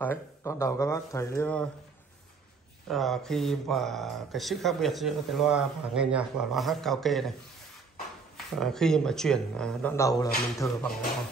Đấy, đoạn đầu các bác thấy ờ, à, khi mà cái sự khác biệt giữa cái loa mà nghe nhạc và loa hát cao kê này à, khi mà chuyển à, đoạn đầu là mình thử bằng à,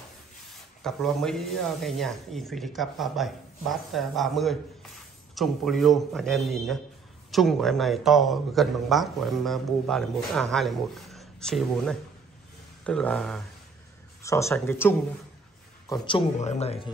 cặp loa Mỹ à, nghe nhạc Infinica 37 bass à, 30 trung polio anh em nhìn nhé chung của em này to gần bằng bát của em à, Bu 301 à 201 C4 này. Tức là so sánh cái chung. Còn chung của em này thì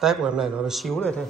tép của em này nó xíu này thôi.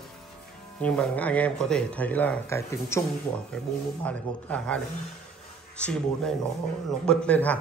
Nhưng mà anh em có thể thấy là cái tính chung của cái Bu 301 à 201 C4 này nó nó bật lên hẳn.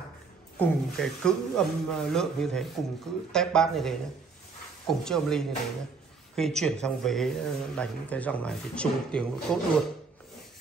Cùng cái cữ âm à, lượng như thế, cùng cữ tép bát như thế nhé cùng chữ âm ly như thế nhé khi chuyển sang vế à, đánh cái dòng này thì chung tiếng nó tốt luôn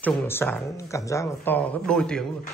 chung là sáng cảm giác là to gấp đôi tiếng luôn.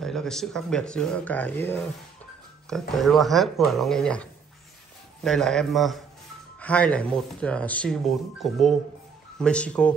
Đây là cái sự khác biệt giữa cái ờ, cái, cái loa hát và loa nghe nhạc. Đây là em ờ, 201 ờ, C4 của Bo Mexico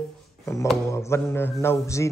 màu vân nâu zin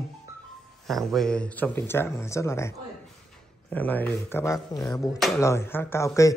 hàng về trong tình trạng rất là đẹp. Cái này các bác bộ trợ lời hát karaoke.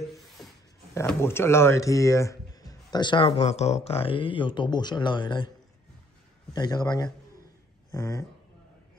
Dạ, bộ trợ lời thì tại sao mà có cái yếu tố bổ trợ lời ở đây? Đây cho các bác nhé. Đấy.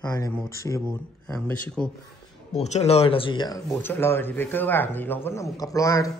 201 C4 hàng Mexico. Bổ trợ lời là gì ạ? Bổ trợ lời thì về cơ bản thì nó vẫn là một cặp loa thôi.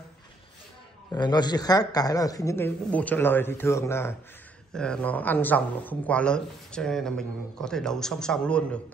Nó sẽ khác, cái là khi những cái bổ trợ lời thì thường là ờ, nó ăn dòng nó không quá lớn, cho nên là mình có thể đấu song song luôn được.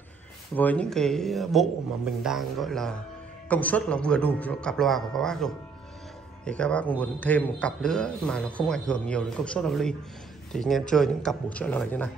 Với những cái bộ mà mình đang gọi là công suất là vừa đủ cho cặp loa của các bác rồi. Thì các bác muốn thêm một cặp nữa mà nó không ảnh hưởng nhiều đến công suất âm ly, thì anh em chơi những cặp bổ trợ lời như này.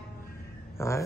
Đấy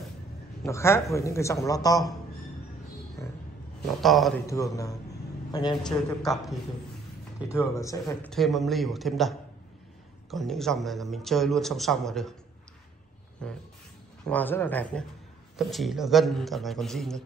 nó khác với những cái dòng loa to. Đấy. to thì thường là anh em chơi theo cặp thì thì thường là sẽ phải thêm âm ly hoặc thêm đẩy còn những dòng này là mình chơi luôn song song là được. Đấy. loa rất là đẹp nhé. Thậm chí là gân cả vài còn zin nữa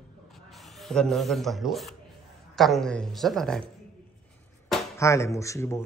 gân nó gân vải lụa. Căng này rất là đẹp. 201 C4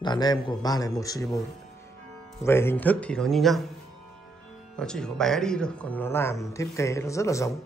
đàn em của 301 C4 về hình thức thì nó như nhau nó chỉ có bé đi được còn nó làm thiết kế nó rất là giống.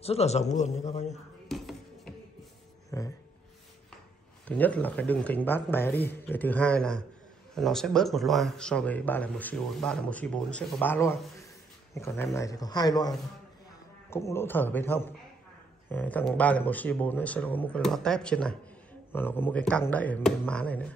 Rất là giống luôn nha các bác nhé Đấy. thứ nhất là cái đường kính bát bé đi. Cái thứ hai là nó sẽ bớt một loa so với 301 C4 301 c bốn. Sẽ có ba loa. Còn em này thì có hai loa thôi. Cũng lỗ thở bên hông. Đấy, thằng 301 C4 nó sẽ có một cái loa tép trên này và nó có một cái căng đậy ở bên má này nữa.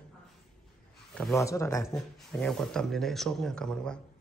Cặp loa rất là đẹp nhé anh em quan tâm đến hệ shop nha cảm ơn các bạn